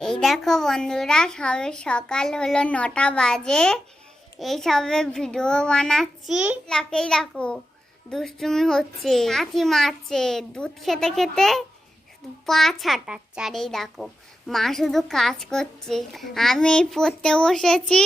এই দেখো বন্ধুরা, সবে সকাল হলো নটা বাজে। এই সবে ভিডিও বানাচ্ছি। লাকেই দেখো, দুষ্টুমি হচ্ছে হাতি মারছে, দুধ খেতে খেতে পা ছাটাচ্ছে। আর এই দেখো, মা শুধু কাজ করছে। আমি এই পড়তে বসেছি,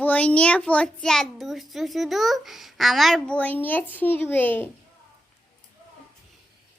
বই নিয়ে পড়ছি, আর দুষ্টু শুধু আমার বই নিয়ে ছিঁড়বে।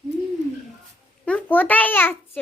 তুমি কোথায় যাচ্ছ?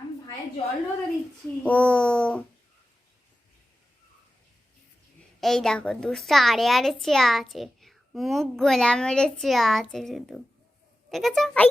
আমি ভাইয়ের জল ঢোকা দিচ্ছি। ও। এই দেখো দুশো আড়ে আড়ে চেয়ে আছে। মুখ গোলা মেরে চেয়ে আছে শুধু। ঠিক আছে ভাই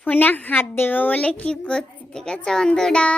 ফোনে হাত দেবে বলে কি করছি? ঠিক আছে বন্ধুরা?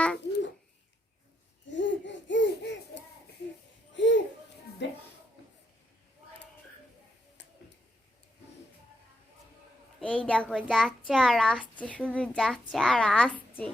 এই দেখো যাচ্ছে আর আসছে শুধু যাচ্ছে আর আসছে।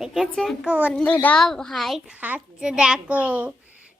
দেখেছে? বন্ধুরা ভাই খাচ্ছে দেখো।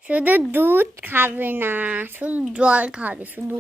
শুধু দুধ খাবে না শুধু জল খাবে শুধু।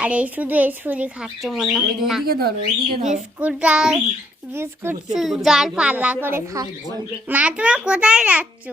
আর এই শুধু এই শুধু খাচ্ছে মনে হয় না। এদিকে ধরো এদিকে ধরো। বিস্কুট আর বিস্কুট শুধু জল পাল্লা করে খাচ্ছে। মা তোমরা কোথায় যাচ্ছ?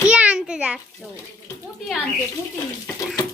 কি আনতে যাচ্ছ? পুঁতি আনতে পুঁতি।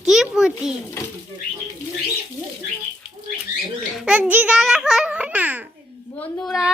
কি পুঁতি তো জিজ্ঞাসা করব না বন্ধুরা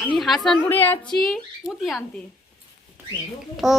আমি হাসানপুরে যাচ্ছি পুঁতি আনতে। ও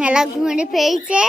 মেলা ঘুড়ি পেয়েছে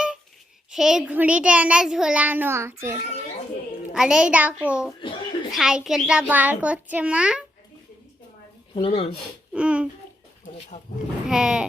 সেই ঘুড়িটা এনে ঝোলানো আছে। আর এই দেখো সাইকেলটা বার করছে মা। হুম হ্যাঁ।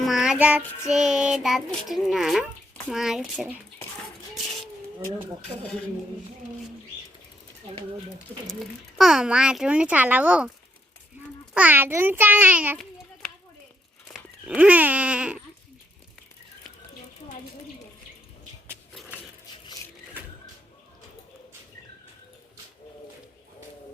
মা যাচ্ছে দাদু তো না না মা রে। ও মা এতক্ষণে চালাবো ও এতক্ষণ চালায় না হ্যাঁ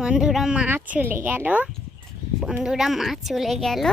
বন্ধুরা মা চলে গেল। বন্ধুরা মা চলে গেল।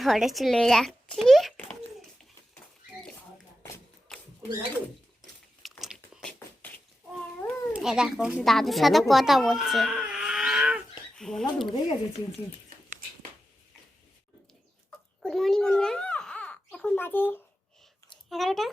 ঘরে চলে যাচ্ছি। দেখো, দাদুর সাথে কথা বলছে। গুড মর্নিং বন্ধুরা। এখন বাজে এগারোটা।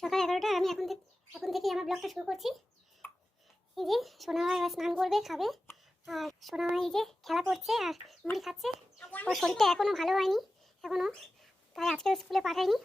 সকাল এগারোটা আমি এখন এখন থেকে আমার ব্লগটা শুরু করছি। এই যে সোনামা স্নান করবে, খাবে। আর সোনামা এই যে খেলা করছে আর মুড়ি খাচ্ছে। ওর শরীরটা এখনও ভালো হয়নি এখনও তাই আজকে স্কুলে পাঠাইনি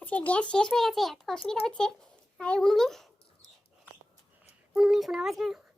আজকে গ্যাস শেষ হয়ে গেছে, এত অসুবিধা হচ্ছে। আর উনুনে উনুনে সোনামা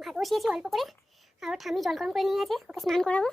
ভাত বসিয়েছি অল্প করে, আর ওর ঠামি জল গরম করে নিয়ে গেছে, ওকে স্নান করাবো।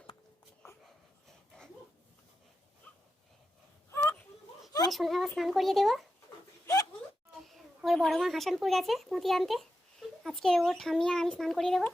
হ্যাঁ সোনা স্নান করিয়ে দেবো। ওর বড় মা হাসানপুর গেছে পুঁতি আনতে। আজকে ওর আর আমি স্নান করিয়ে দেবো।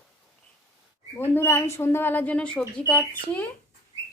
বন্ধুরা, আমি সন্ধ্যাবেলার জন্য সবজি কাটছি।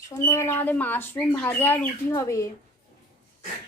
সন্ধ্যাবেলা আমাদের মাশরুম ভাজা, রুটি হবে।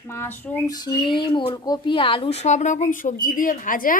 মাশরুম, শিম, ওলকপি, আলু, সব রকম সবজি দিয়ে ভাজা।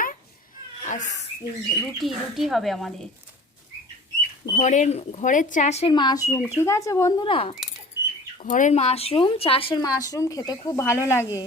আর রুটি রুটি হবে আমাদের। ঘরের ঘরের চাষের মাশরুম, ঠিক আছে বন্ধুরা? ঘরের মাশরুম, চাষের মাশরুম খেতে খুব ভালো লাগে।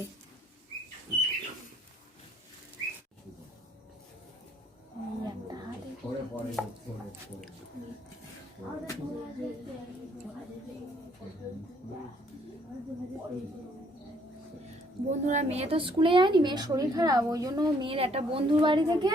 বন্ধুরা, মেয়ে তো স্কুলে যায়নি, মেয়ের শরীর খারাপ, ওই জন্য মেয়ের একটা বন্ধুর বাড়ি থেকে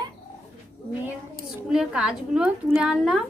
মেয়ের স্কুলের কাজগুলো তুলে আনলাম।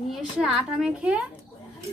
নিয়ে এসে আটা মেখে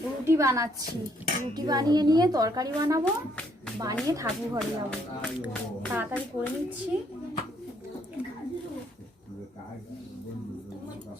রুটি বানাচ্ছি। রুটি বানিয়ে নিয়ে তরকারি বানাবো, বানিয়ে ঠাকুর ঘরে যাব। তাড়াতাড়ি করে নিচ্ছি।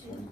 嗯。